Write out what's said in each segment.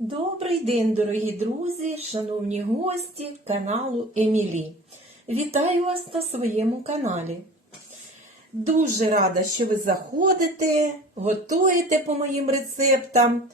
Добрий день, дорогі друзі, шановні гості каналу Емілі. Вітаю вас на своєму каналі. Дуже рада, що ви заходите, готуєте по моїм рецептам.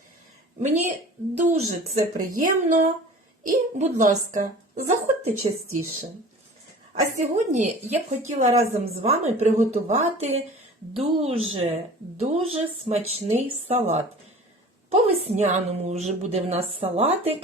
Мені дуже це приємно. І, будь ласка, заходьте частіше. А сьогодні я б хотіла разом з вами приготувати дуже, дуже смачний салат. По весняному вже буде в нас салатик,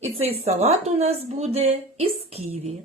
і цей салат у нас буде із ківі.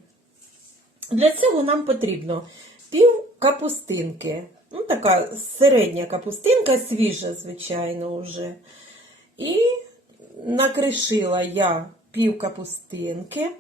Для цього нам потрібно пів капустинки. Ну, така середня капустинка, свіжа, звичайно, вже. І накришила я пів капустинки.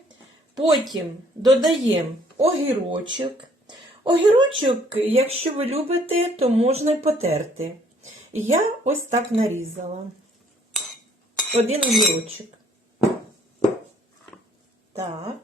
Потім додаємо огірочок. Огірочок, якщо ви любите, то можна й потерти. Я ось так нарізала. Один огірочок. Так.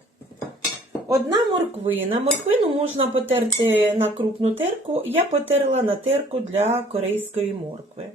Одна морквина. Морквину можна потерти на крупну терку. Я потерла на терку для корейської моркви.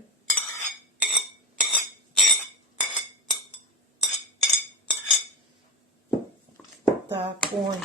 Так, ой,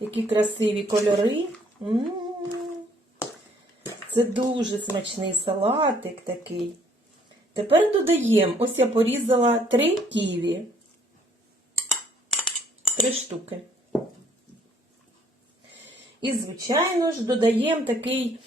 які красиві кольори. М. Це дуже смачний салатик такий. Тепер додаємо, ось я порізала три ківі. Три штуки. І, звичайно ж, додаємо такий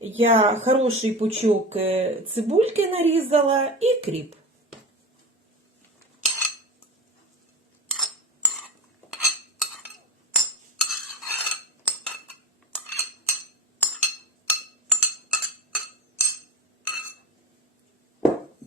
я хороший пучок е, цибульки нарізала і кріп.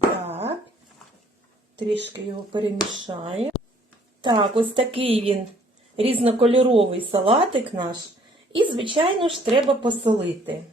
Так, трішки його перемішаємо. Так, ось такий він різнокольоровий салатик наш. І, звичайно ж, треба посолити.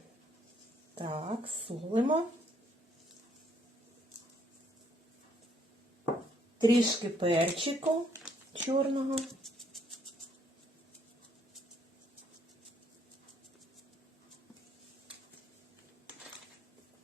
Так, солимо. Трішки перчику чорного.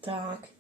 Так.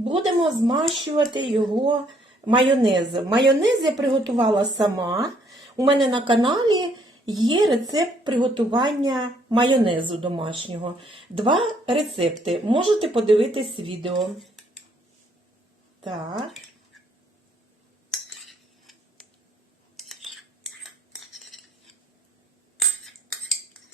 Будемо змащувати його майонезом. Майонез я приготувала сама. У мене на каналі є рецепт приготування майонезу домашнього. Два рецепти. Можете подивитись відео. Так.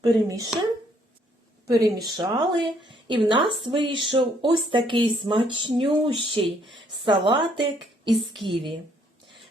Перемішуємо перемішали, і в нас вийшов ось такий смачнющий салатик із ківі.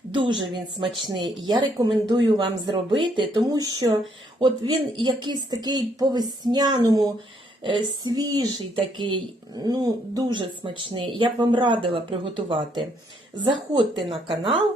Дуже він смачний. Я рекомендую вам зробити, тому що от він якийсь такий по весняному, е, свіжий такий, ну, дуже смачний. Я б вам радила приготувати. Заходьте на канал.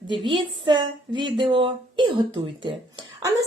Дивіться відео і готуйте.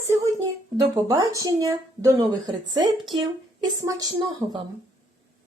Сьогодні до побачення, до нових рецептів і смачного вам!